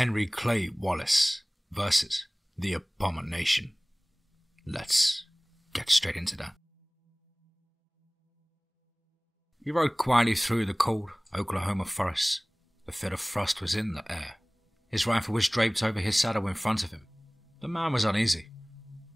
Henry Clay Wallace versus the Abomination. Let's get straight into that. He rode quietly through the cold Oklahoma forests. The fit of frost was in the air. His rifle was draped over his saddle in front of him. The man was uneasy.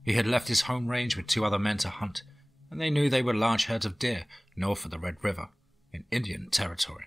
He had left his home range with two other men to hunt, and they knew they were large herds of deer north of the Red River, in Indian territory.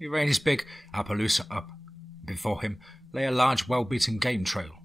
He reined his big Appaloosa up. Before him lay a large, well beaten game trail.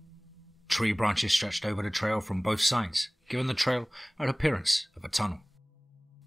Tree branches stretched over the trail from both sides, giving the trail an appearance of a tunnel.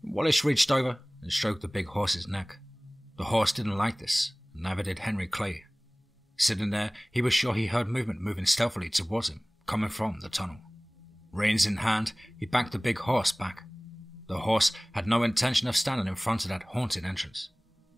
Wallace reached over and stroked the big horse's neck. The horse didn't like this, and neither did Henry Clay. Sitting there, he was sure he heard movement moving stealthily towards him, coming from the tunnel. Reins in hand, he backed the big horse back. The horse had no intention of standing in front of that haunted entrance.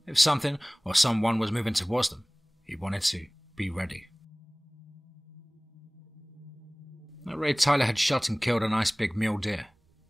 If something or someone was moving towards them, he wanted to be ready. Ray Tyler had shot and killed a nice big mule deer.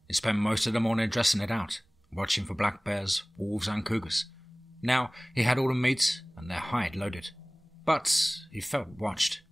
He spent most of the morning dressing it out, watching for black bears, wolves, and cougars. Now he had all the meat and their hide loaded. But he felt watched.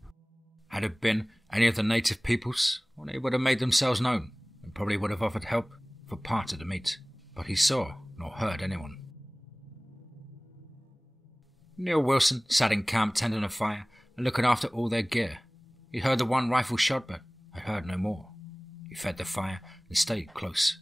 Had it been any of the native peoples, well, they would have made themselves known and probably would have offered help for part of the meat. But he saw nor heard anyone. Neil Wilson sat in camp tending a fire and looking after all their gear. He heard the one rifle shot, but had heard no more. He fed the fire and stayed close.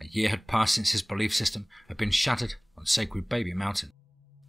A year had passed since his belief system had been shattered on Sacred Baby Mountain.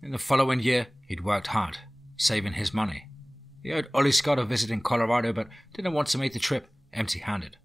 In the following year, he'd worked hard, saving his money. He owed Ollie Scott a visit in Colorado, but didn't want to make the trip empty handed.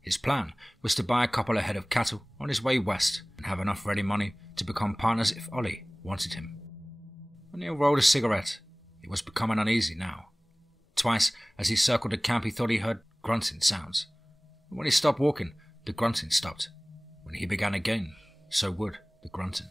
His plan was to buy a couple of head of cattle on his way west and have enough ready money to become partners if Ollie wanted him. Neil rolled a cigarette. He was becoming uneasy now. Twice, as he circled the camp, he thought he heard grunting sounds. When he stopped walking, the grunting stopped. When he began again, so would the grunting.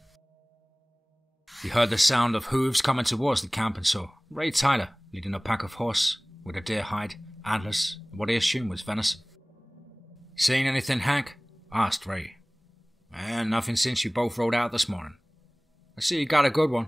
He heard the sound of hooves coming towards the camp and saw Ray Tyler leading a pack of horse with a deer hide, antlers, and what he assumed was venison. Seen anything, Hank? asked Ray. Eh, nothing since you both rode out this morning. I see you got a good one.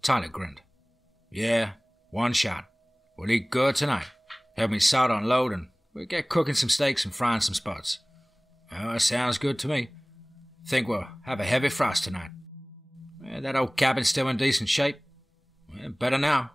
Tyler grinned. Yeah, one shot. We'll eat good tonight. Help me salt unload and we'll get cooking some steaks and frying some spuds. Oh, sounds good to me. Think we'll have a heavy frost tonight. Yeah, that old cabin's still in decent shape. Yeah, better now.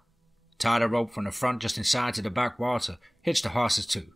Tied a rope from the front just inside to the back wall to hitch the horses to.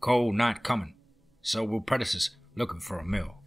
Cold night coming, so will predators looking for a meal.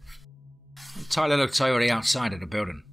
Tyler looked over the outside of the building.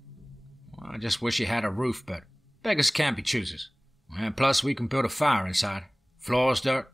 I just wish he had a roof, but beggars can't be choosers. And plus, we can build a fire inside. Floors dirt,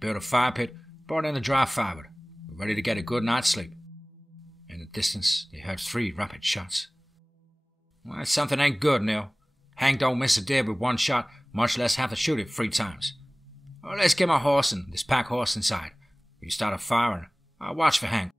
build a fire pit, brought in the dry firewood. We're ready to get a good night's sleep. In the distance, they heard three rapid shots. Well, something ain't good, Neil. Hank don't miss a deer with one shot, much less have to shoot it three times. Well, let's get my horse and this pack horse inside. You start a fire and I'll watch for Hank.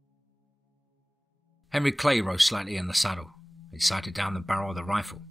Henry Clay rose slightly in the saddle. He sighted down the barrel of the rifle.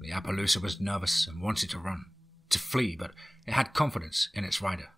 The Appaloosa was nervous and wanted to run, to flee, but it had confidence in its rider.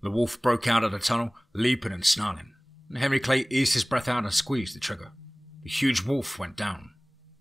The wolf broke out of the tunnel, leaping and snarling. Henry Clay eased his breath out and squeezed the trigger. The huge wolf went down.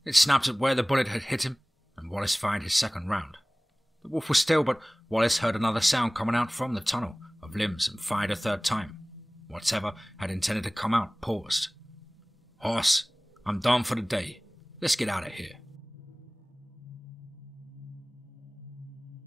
It snapped at where the bullet had hit him, and Wallace fired his second round. The wolf was still, but Wallace heard another sound coming out from the tunnel of limbs and fired a third time. Whatever had intended to come out paused. Horse, I'm done for the day. Let's get out of here.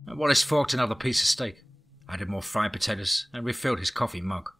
And Wallace forked another piece of steak, added more fried potatoes, and refilled his coffee mug.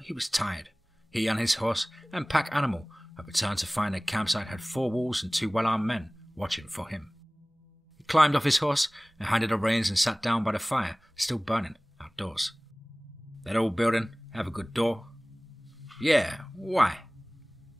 He was tired. He and his horse and pack animal had returned to find their campsite had four walls and two well armed men watching for him. He climbed off his horse and handed the reins and sat down by the fire, still burning outdoors. That old building have a good door? Yeah, why?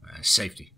Uh, safety.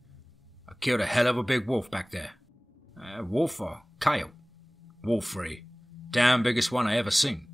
Killed a hell of a big wolf back there. Uh, wolf or coyote? Wolf free. Damn biggest one I ever seen.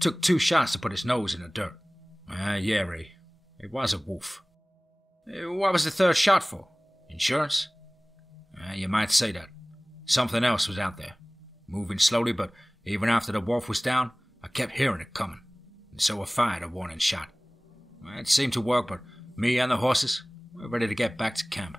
Took two shots to put its nose in the dirt. Uh, yeah, Ray. It was a wolf. Uh, what was the third shot for? Insurance? Uh, you might say that. Something else was out there. Moving slowly, but even after the wolf was down, I kept hearing it coming. And so I fired a warning shot. It seemed to work, but me and the horses were ready to get back to camp.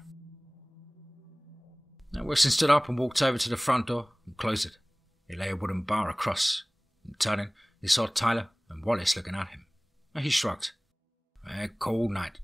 Wilson stood up and walked over to the front door and closed it. He lay a wooden bar across. And turning, he saw Tyler and Wallace looking at him. He shrugged. A cold night.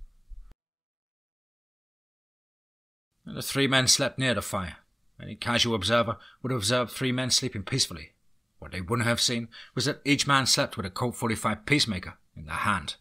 And the three men slept near the fire. Any casual observer would have observed three men sleeping peacefully. What they wouldn't have seen was that each man slept with a Colt 45 peacemaker in their hand,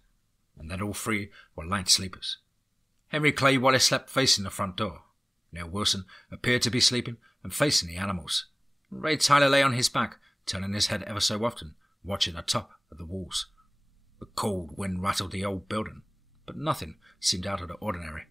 and that all three were light sleepers. Henry Clay Wallace slept facing the front door. Neil Wilson appeared to be sleeping and facing the animals. Ray Tyler lay on his back, turning his head ever so often, watching the top of the walls. The cold wind rattled the old building, but nothing seemed out of the ordinary.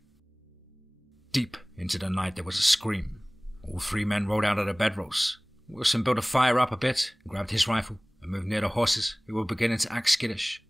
Deep into the night there was a scream. All three men rolled out of their bedrolls. Wilson built a fire up a bit, grabbed his rifle, and moved near the horses, who were beginning to act skittish.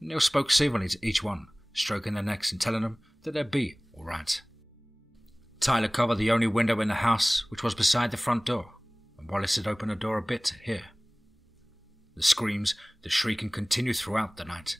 Neil spoke soothingly to each one, stroking their necks and telling them that they'd be all right. Tyler covered the only window in the house, which was beside the front door, and Wallace had opened the door a bit to hear. The screams, the shrieking continued throughout the night.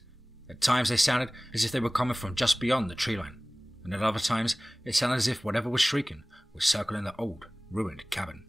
At times they sounded as if they were coming from just beyond the tree line, and at other times it sounded as if whatever was shrieking was circling the old, ruined cabin.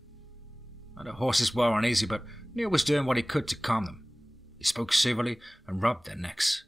The horses were uneasy, but Neil was doing what he could to calm them. He spoke soothingly and rubbed their necks.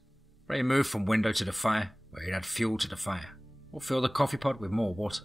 Ray moved from window to the fire, where he'd add fuel to the fire, or fill the coffee pot with more water.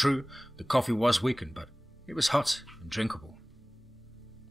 True, the coffee was weakened, but it was hot and drinkable.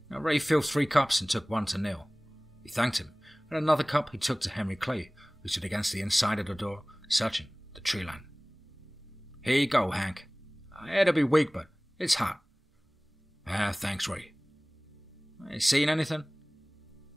Now Ray filled three cups and took one to Neil. He thanked him, and another cup he took to Henry Clay, who stood against the inside of the door, searching the tree line. Here you go, Hank. It'll be weak, but it's hot. Ah, thanks, Ray. Ain't Seen anything?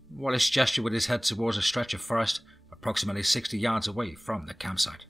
Wallace gestured with his head towards a stretch of forest approximately 60 yards away from the campsite.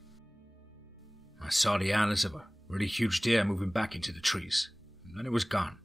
I saw the antlers of a really huge deer moving back into the trees, and then it was gone.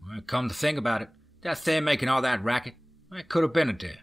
Well, come to think about it, that thing making all that racket, it could have been a deer.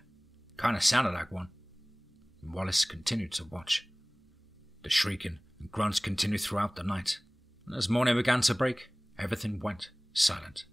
Kind of sounded like one. And Wallace continued to watch. The shrieking and grunts continued throughout the night, and as morning began to break, everything went silent.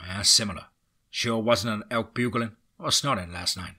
Ah, similar. Sure wasn't an elk bugling or snorting last night.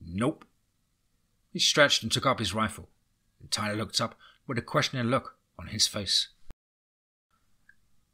Nope. He stretched and took up his rifle. Tyler looked up with a questioning look on his face.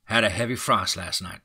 Had a heavy frost last night.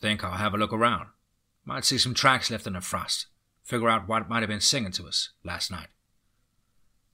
Think I'll have a look around. Might see some tracks left in the frost. Figure out what might have been singing to us last night.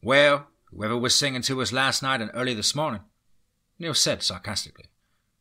Well, whoever was singing to us last night and early this morning, Neil said sarcastically,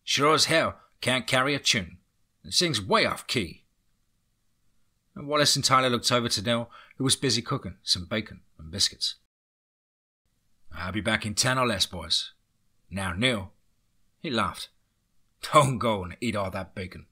sure as hell can't carry a tune. It sings way off key. And Wallace and Tyler looked over to Neil, who was busy cooking some bacon and biscuits. I'll be back in ten or less, boys. Now, Neil. He laughed. Don't go and eat all that bacon.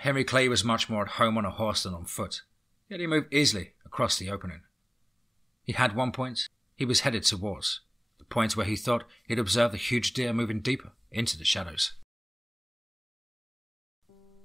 Henry Clay was much more at home on a horse than on foot, yet he moved easily across the opening. He had one point he was headed towards, the point where he thought he'd observed the huge deer moving deeper into the shadows.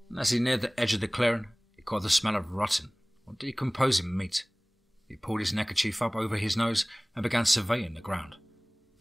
And as he neared the edge of the clearing, he caught the smell of rotten or decomposing meat. He pulled his neckerchief up over his nose and began surveying the ground.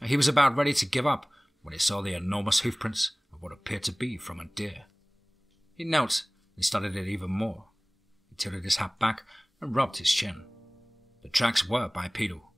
He was about ready to give up when he saw the enormous hoofprints of what appeared to be from a deer. He knelt and studied it even more. He tilted his hat back and rubbed his chin. The tracks were bipedal.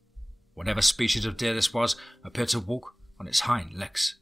Whatever species of deer this was appeared to walk on its hind legs.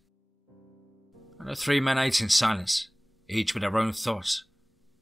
And the three men ate in silence, each with their own thoughts.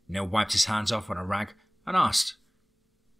Neil wiped his hands off on a rag and asked,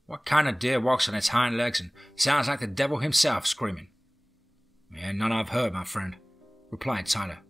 What kind of deer walks on its hind legs and sounds like the devil himself screaming? Yeah, none I've heard, my friend, replied Tyler.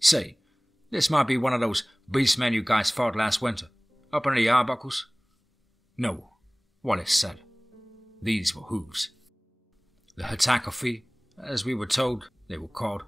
Say, this might be one of those beast men you guys fought last winter, up under the Arbuckles. No, Wallace said. These were hooves. The Hatakofi, as we were told they were called,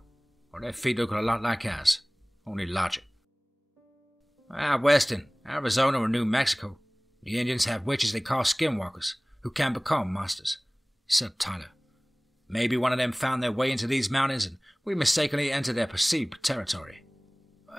or their feet look a lot like ours, only larger. Ah, Western, Arizona or New Mexico, the Indians have witches they call skinwalkers, who can become monsters, said Tyler. Maybe one of them found their way into these mountains and we mistakenly entered their perceived territory.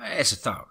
It's a thought.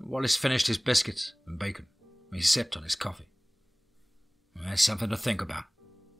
Wallace finished his biscuits and bacon. And He sipped on his coffee. That's something to think about.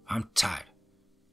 I'm tired.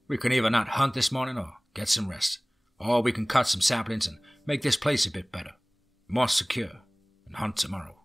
We can either not hunt this morning or get some rest, or we can cut some saplings and make this place a bit better, more secure, and hunt tomorrow.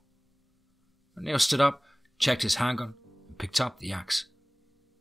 Neil stood up, checked his handgun, and picked up the axe.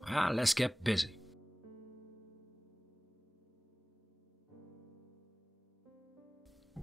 Well, let's get busy.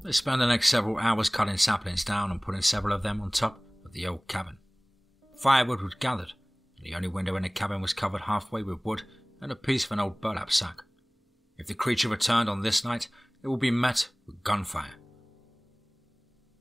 They spent the next several hours cutting saplings down and putting several of them on top of the old cabin. Firewood was gathered, and the only window in the cabin was covered halfway with wood and a piece of an old burlap sack. If the creature returned on this night, it would be met with gunfire.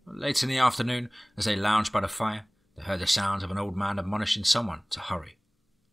Late in the afternoon, as they lounged by the fire, they heard the sounds of an old man admonishing someone to hurry.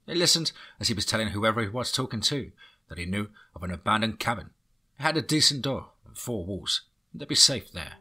They listened as he was telling whoever he was talking to that he knew of an abandoned cabin. It had a decent door and four walls, and they'd be safe there.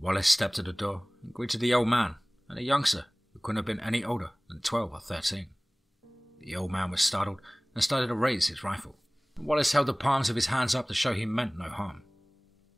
Wallace stepped to the door and greeted the old man and a youngster who couldn't have been any older than twelve or thirteen. The old man was startled and started to raise his rifle. Wallace held the palms of his hands up to show he meant no harm.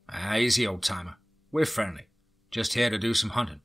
Ah, easy, old timer. We're friendly. Just here to do some hunting.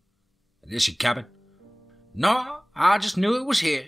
Is this your cabin? No, I just knew it was here.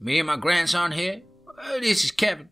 Me and my grandson here. Uh, this is Kevin.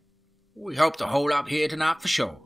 We hope to hold up here tonight for sure.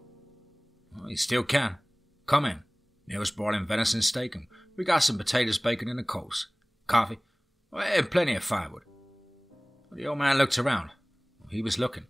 Well, you still can. Come in. Neil's brought in venison steak, and we got some potatoes, bacon, and the coals. Coffee, and plenty of firewood. The old man looked around. He was looking.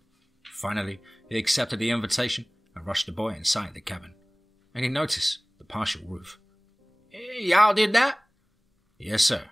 Finally, he accepted the invitation and rushed the boy inside the cabin. And he noticed the partial roof. Y'all did that? Yes, sir.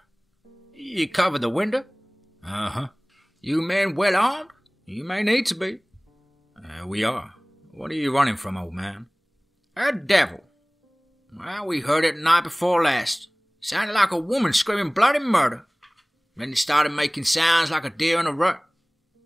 You covered the window? Uh huh. You men well armed? You may need to be. Uh, we are. What are you running from, old man? A devil. Well, we heard it night before last. Sounded like a woman screaming bloody murder. Then it started making sounds like a deer in a rut.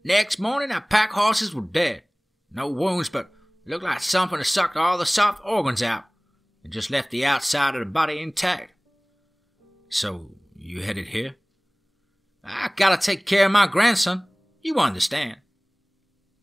Next morning, our pack horses were dead. No wounds, but looked like something had sucked all the soft organs out and just left the outside of the body intact. So, you headed here? I gotta take care of my grandson. You understand.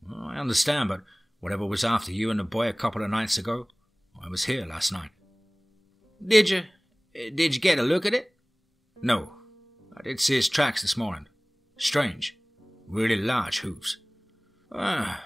Well, I understand, but whatever was after you and the boy a couple of nights ago, I was here last night. Did you? Did you get a look at it? No. I did see his tracks this morning. Strange. Really large hooves. Ah.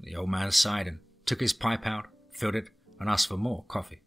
The old man sighed and took his pipe out, filled it, and asked for more coffee.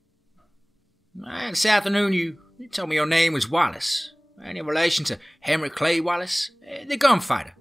This afternoon you, you told me your name was Wallace. Any relation to Henry Clay Wallace? Eh, the gunfighter.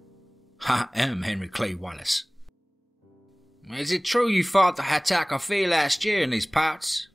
I am Henry Clay Wallace. Is it true you fought the Hatakafee last year in these parts?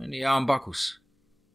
In the Arbuckles.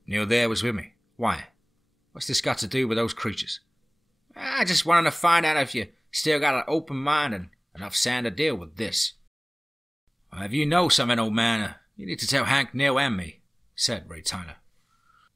Neil there was with me. Why? What's this got to do with those creatures? I just wanted to find out if you still got an open mind and enough sand to deal with this. Well, if you know something, old man, uh, you need to tell Hank, Neil, and me said Ray Tyler.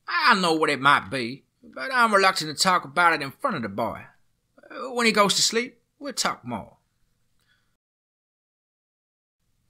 I know what it might be, but I'm reluctant to talk about it in front of the boy. When he goes to sleep, we'll talk more.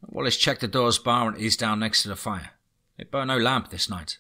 Wallace checked the door's bar and eased down next to the fire. It burned no lamp this night.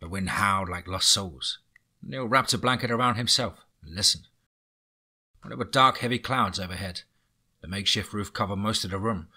The wind howled like lost souls. Neil wrapped a blanket around himself and listened. There were dark, heavy clouds overhead. The makeshift roof covered most of the room.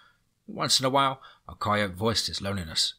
Once in a while, a coyote voiced his loneliness.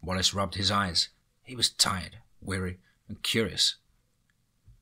Wallace rubbed his eyes. He was tired, weary, and curious.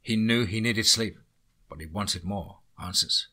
He knew he needed sleep, but he wanted more answers.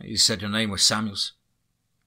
You said your name was Samuels?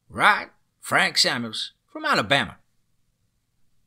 Right, Frank Samuels, from Alabama.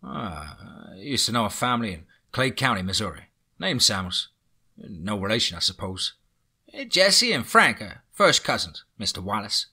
Ah, I used to know a family in Clay County, Missouri, named Samuels. No relation, I suppose. Jesse and Frank are first cousins, Mr. Wallace.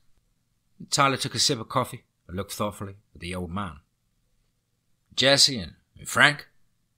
Tyler took a sip of coffee and looked thoughtfully at the old man. Jesse and Frank?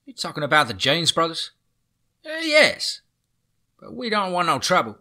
You talking about the James brothers? Uh, yes. But we don't want no trouble.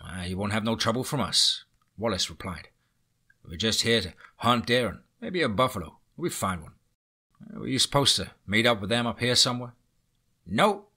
Uh, you won't have no trouble from us, Wallace replied. We're just here to hunt deer and maybe a buffalo. We find one. Uh, were you supposed to meet up with them up here somewhere? Nope.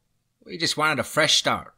We just wanted a fresh start.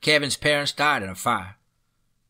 Kevin's parents died in a fire.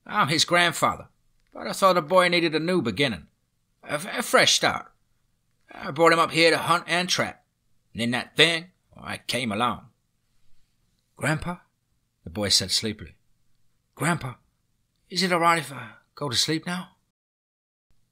I'm his grandfather, but I thought the boy needed a new beginning. A, a fresh start. I brought him up here to hunt and trap. And in that thing, I came along. Grandpa? The boy said sleepily. Grandpa, is it all right if I go to sleep now?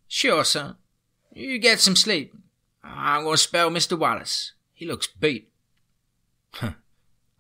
Sure, son. You get some sleep. I'm going to spell Mr. Wallace. He looks beat.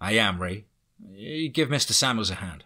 I am, Ray. You give Mr. Samuels a hand.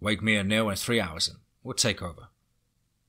Wake me and Neil in three hours and we'll take over.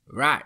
Right.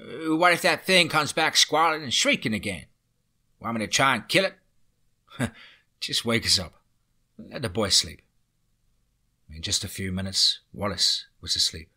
Uh, what if that thing comes back squalling and shrieking again? Want me to try and kill it? Just wake us up. Let the boy sleep. In just a few minutes, Wallace was asleep.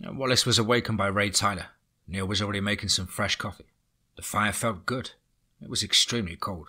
Wallace was awakened by Ray Tyler, Neil was already making some fresh coffee. The fire felt good. It was extremely cold.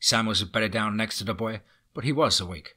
Sam was bedded down next to the boy, but he was awake.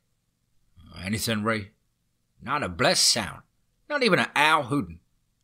Anything, Ray? Not a blessed sound. Not even an owl hooting.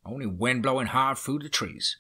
Only wind blowing hard through the trees.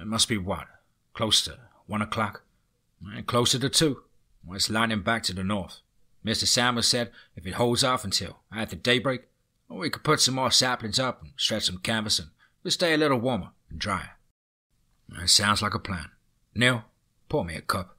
It must be what? Close to one o'clock? And closer to two. It's lighting back to the north. Mr. Sanders said if it holds off until after daybreak, we could put some more saplings up and stretch some canvas and we'll stay a little warmer and drier. It sounds like a plan. Neil, pour me a cup.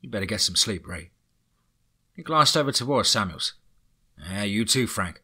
You better get some sleep, Ray. He glanced over towards Samuels. Ah, you too, Frank.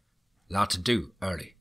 Lot to do early.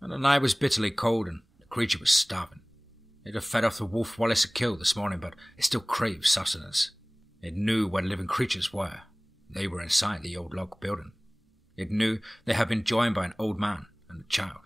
And the night was bitterly cold and the creature was starving. It had fed off the wolf Wallace had killed this morning, but it still craved sustenance. It knew where living creatures were. They were inside the old log building. It knew they had been joined by an old man and a child.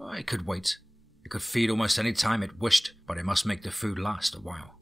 It could wait. It could feed almost any time it wished, but it must make the food last a while.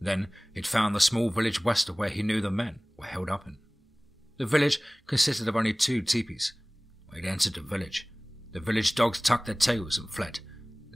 Then it found the small village west of where he knew the men were held up in. The village consisted of only two teepees. When it entered the village, the village dogs tucked their tails and fled,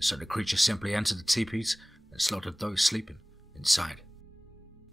so the creature simply entered the teepees and slaughtered those sleeping inside.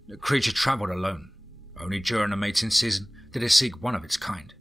The creature travelled alone. Only during the mating season did it seek one of its kind,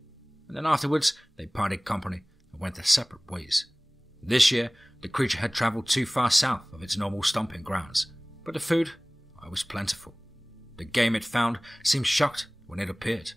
and then afterwards they parted company and went their separate ways. This year, the creature had travelled too far south of its normal stomping grounds, but the food was plentiful. The game it found seemed shocked when it appeared.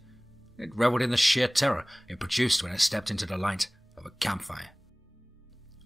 It revelled in the sheer terror it produced when it stepped into the light of a campfire.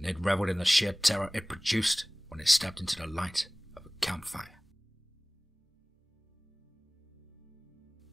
And it revelled in the sheer terror it produced when it stepped into the light of a campfire.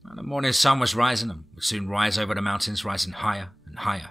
And the morning sun was rising and would soon rise over the mountains, rising higher and higher.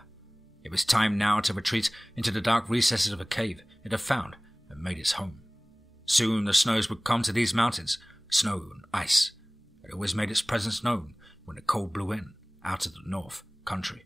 It was time now to retreat into the dark recesses of a cave it had found and made its home. Soon the snows would come to these mountains, snow and ice. It always made its presence known when the cold blew in out of the north country.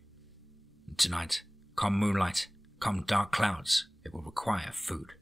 And tonight, come moonlight, come dark clouds, it will require food.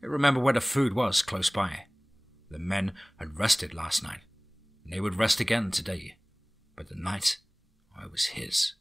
It remembered where the food was close by. The men had rested last night, and they would rest again today. But the night, I was his.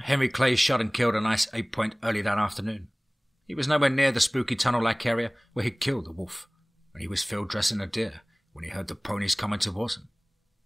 Henry Clay shot and killed a nice eight point early that afternoon. He was nowhere near the spooky tunnel-like area where he'd killed the wolf, and he was field dressing a deer when he heard the ponies coming towards him.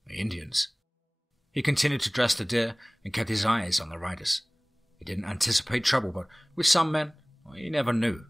The Indians. He continued to dress the deer and kept his eyes on the riders. He didn't anticipate trouble, but with some men, well, he never knew.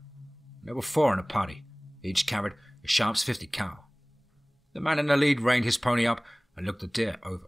There were four in a party. Each carried a Sharps 50 cal. The man in the lead reined his pony up and looked the deer over.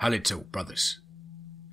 Halito, brothers.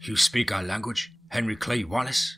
You speak our language, Henry Clay Wallace?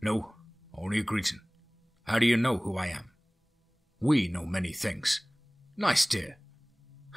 No, only a greeting. How do you know who I am? We know many things. Nice deer.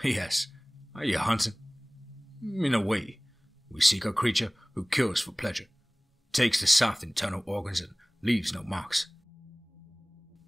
Yes. Are you hunting? In a way. We seek a creature who kills for pleasure, takes the soft internal organs and leaves no marks.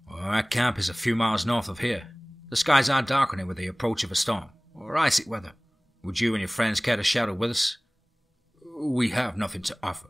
our camp is a few miles north of here. The skies are darkening with the approach of a storm, or icy weather. Would you and your friends care to shadow with us? We have nothing to offer.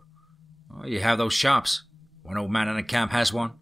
Oh, you have those Sharps. One old man in the camp has one.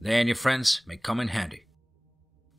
They and your friends may come in handy.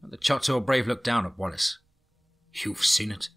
The Choctaw brave looked down at Wallace. You've seen it?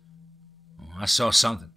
I saw something,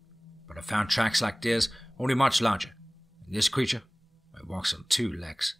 but I found tracks like theirs only much larger. And this creature, it walks on two legs.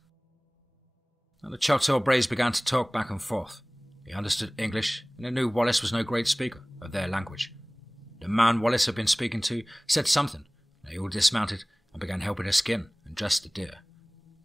And the Choctaw braves began to talk back and forth. He understood English, and he knew Wallace was no great speaker of their language. The man Wallace had been speaking to said something, and they all dismounted and began helping to skin and dress the deer.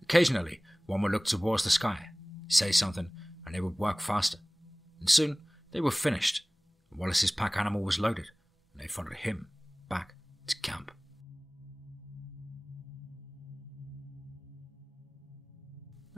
Occasionally, one would look towards the sky, say something, and they would work faster. And soon they were finished. And Wallace's pack animal was loaded, and they followed him back to camp.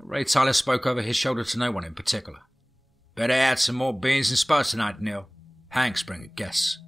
Ray Tyler spoke over his shoulder to no one in particular. Better add some more beans and spurs tonight, Neil. Hank's bringing guests.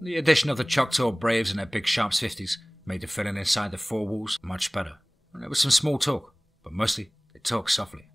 The addition of the Choctaw Braves and their big Sharps 50s made the feeling inside the four walls much better. And there was some small talk, but mostly they talked softly.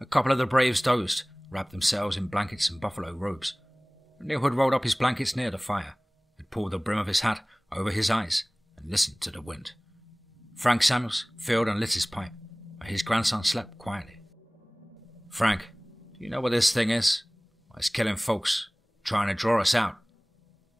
A couple of the braves dozed, wrapped themselves in blankets and buffalo robes. Neil had rolled up his blankets near the fire, had pulled the brim of his hat over his eyes, and listened to the wind. Frank Samuels filled and lit his pipe, and his grandson slept quietly. Frank, do you know what this thing is? It's killing folks, trying to draw us out.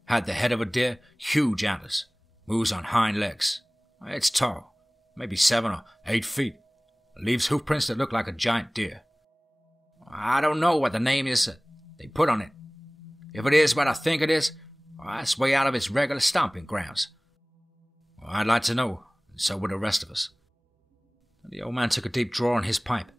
Had the head of a deer, huge antlers, moves on hind legs. It's tall, maybe seven or eight feet. Leaves hoofprints that look like a giant deer. I don't know what the name is they put on it. If it is what I think it is, that's way out of its regular stomping grounds. I'd like to know, and so would the rest of us. The old man took a deep draw on his pipe.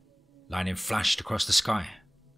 Lightning flashed across the sky,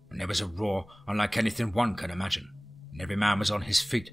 and there was a roar unlike anything one could imagine, and every man was on his feet.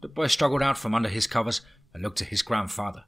The boy struggled out from under his covers and looked at his grandfather.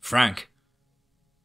Frank,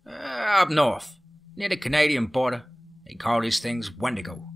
uh, up north, near the Canadian border, they call these things Wendigo.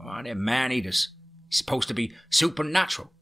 Oh, they're man eaters. Supposed to be supernatural.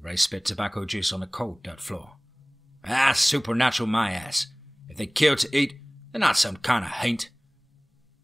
Ray spit tobacco juice on the cold dirt floor. Ah, supernatural my ass. If they kill to eat, they're not some kind of haint.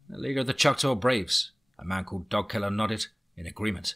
The leader of the Choctaw Braves, a man called Dogkiller, nodded in agreement.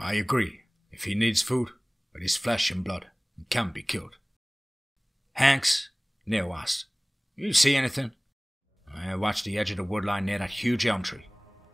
I agree. If he needs food, it is flesh and blood and can be killed. Hanks, Neil asked, you see anything? I watched the edge of the woodline near that huge elm tree.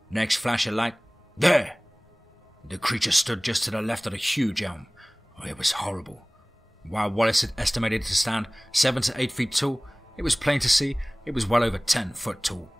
Next flash of light, there! The creature stood just to the left of the huge elm. Oh, it was horrible. While Wallace had estimated it to stand seven to eight feet tall, it was plain to see it was well over ten foot tall.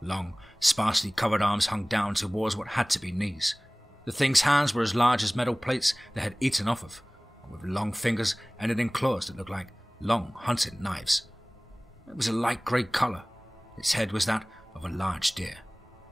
Long, sparsely covered arms hung down towards what had to be knees. The thing's hands were as large as metal plates they had eaten off of, with long fingers ended in claws that looked like long hunting knives. It was a light grey colour, its head was that of a large deer,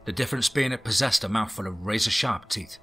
the difference being it possessed a mouthful of razor sharp teeth.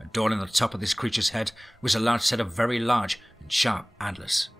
Adorning the top of this creature's head was a large set of very large and sharp antlers.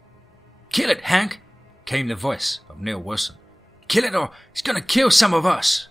Kill it, Hank! came the voice of Neil Wilson. Kill it or it's going to kill some of us!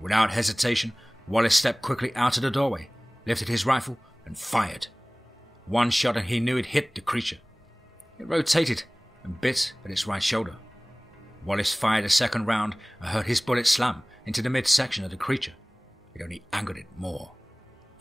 Without hesitation, Wallace stepped quickly out of the doorway, lifted his rifle, and fired. One shot and he knew it hit the creature. It rotated and bit at its right shoulder. Wallace fired a second round and heard his bullet slam into the midsection of the creature. It only angered it more.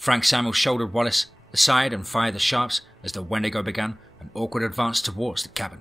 Frank Samuel shouldered Wallace aside and fired the sharps as the Wendigo began an awkward advance towards the cabin.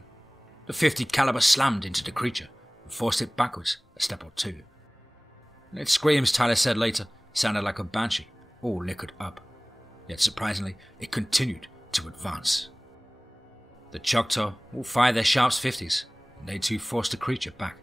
The 50 caliber slammed into the creature and forced it backwards a step or two. And its screams, Tyler said later, sounded like a banshee, all liquored up. Yet surprisingly, it continued to advance. The Choctaw all fired their sharps 50s, and they too forced the creature back.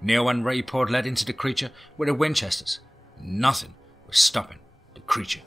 Neil and Ray poured lead into the creature with their Winchesters. Nothing was stopping the creature.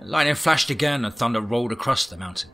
Lightning flashed again and thunder rolled across the mountain.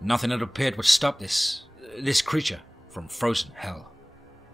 Nothing had appeared would stop this, this creature from frozen hell.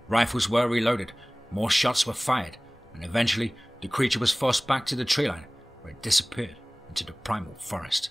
Rifles were reloaded, more shots were fired, and eventually the creature was forced back to the tree line where it disappeared into the primal forest.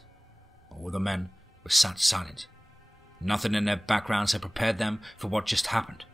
All the men were sat silent, Nothing in their backgrounds had prepared them for what just happened.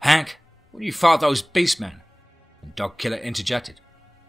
Hank, when you fought those beastmen? And Dogkiller interjected.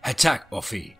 Attack, Orphe.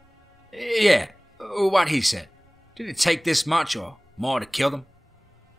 Yeah, what he said. Did it take this much or more to kill them?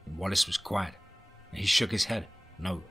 And Wallace was quiet, he shook his head. No.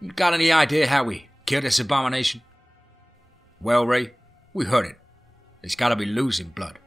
You got any idea how we killed this abomination? Well, Ray, we heard it. It's gotta be losing blood.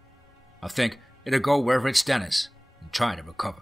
I think it'll go wherever its is and try to recover.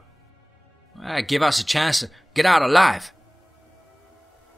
Uh, give us a chance to get out alive.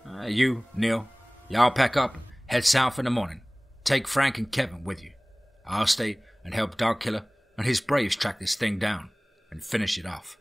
Uh, you, Neil, y'all pack up and head south in the morning. Take Frank and Kevin with you. I'll stay and help Dogkiller and his braves track this thing down and finish it off.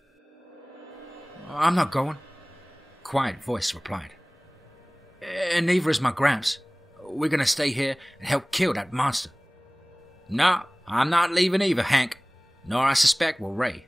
I'm not going, a quiet voice replied. And neither is my Gramps. We're gonna stay here and help kill that monster. No, I'm not leaving either, Hank. Nor I suspect will Ray.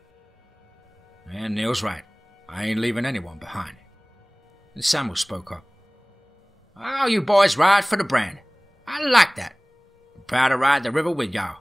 And Neil's right. I ain't leaving anyone behind. And Samuel spoke up. Oh, you boys ride for the brand. I like that. I'm proud to ride the river with y'all.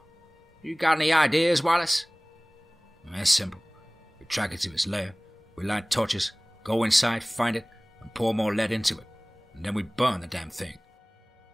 You got any ideas, Wallace? That's simple. We track it to its lair. We light torches, go inside, find it, and pour more lead into it. And then we burn the damn thing.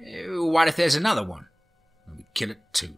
Eh, what if there's another one? And we kill it too.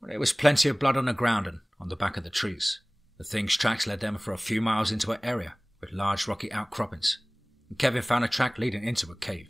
Well, There was plenty of blood on the ground and on the back of the trees. The thing's tracks led them for a few miles into an area with large rocky outcroppings. And Kevin found a track leading into a cave.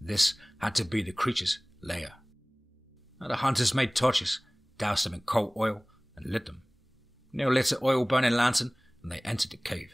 This had to be the creature's lair. The hunters made torches, doused them in coal oil, and lit them. Neil lit an oil burning lantern, and they entered the cave.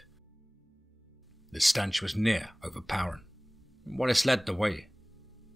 The stench was near overpowering. Wallace led the way.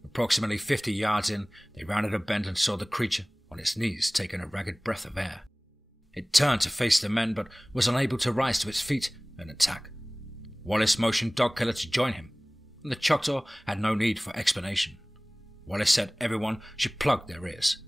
Approximately fifty yards in, they rounded a bend and saw the creature on its knees, taking a ragged breath of air. It turned to face the men, but was unable to rise to its feet and attack. Wallace motioned Dogkiller to join him, and the Choctaw had no need for explanation. Wallace said everyone should plug their ears.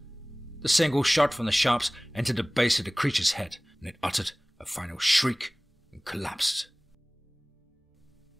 The single shot from the sharps entered the base of the creature's head, and it uttered a final shriek and collapsed.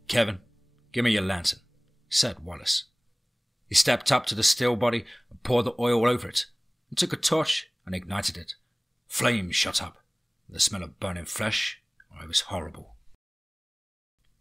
Kevin, give me your lantern, said Wallace. He stepped up to the still body and poured the oil over it, and took a torch and ignited it. Flames shot up. And the smell of burning flesh, oh, it was horrible.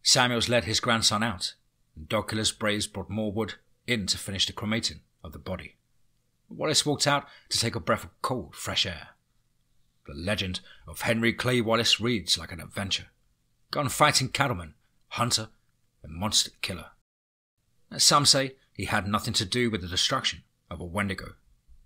Samuels led his grandson out, and Dogkiller's braves brought more wood in to finish the cremating of the body. Wallace walked out to take a breath of cold, fresh air. The legend of Henry Clay Wallace reads like an adventure. Gun-fighting cattleman, hunter, and monster killer. Some say he had nothing to do with the destruction of a Wendigo.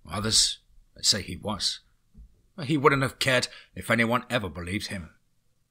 Others say he was. He wouldn't have cared if anyone ever believed him.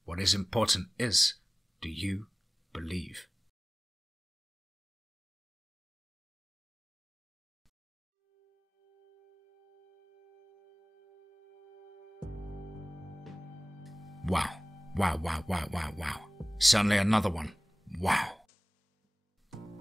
What is important is, do you believe? Wow, wow, wow, wow, wow, wow. Suddenly another one. Wow.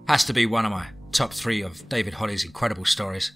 Has to be one of my top three of David Holley's incredible stories.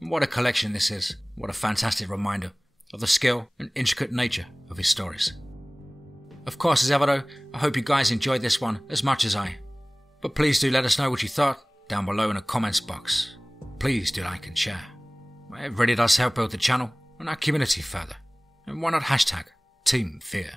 What a collection this is. What a fantastic reminder of the skill and intricate nature of his stories. Of course, as ever though, I hope you guys enjoyed this one as much as I. But please do let us know what you thought down below in the comments box. Please do like and share. It really does help build the channel and our community further. And why not hashtag Team Fear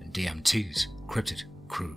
and DMT's Cryptid Crew.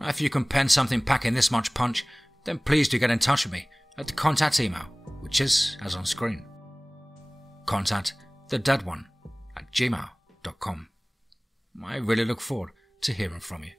If you can pen something packing this much punch, then please do get in touch with me at the contact email, which is as on screen. Contact the dead one at gmail.com. I really look forward to hearing from you.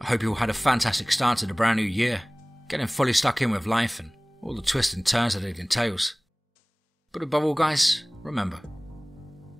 I hope you all had a fantastic start to the brand new year, getting fully stuck in with life and all the twists and turns that it entails. But above all, guys, remember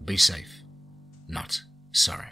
be safe, not sorry.